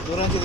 దూరం నుంచి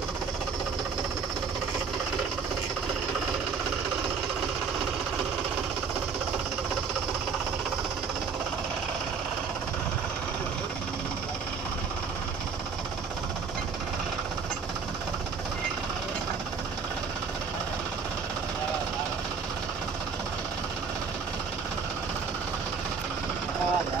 Olha.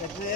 ఎట్లా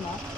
না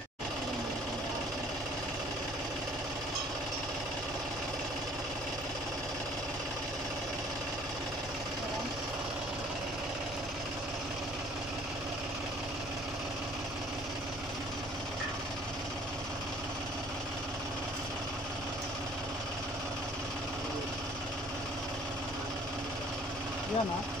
Yan ha.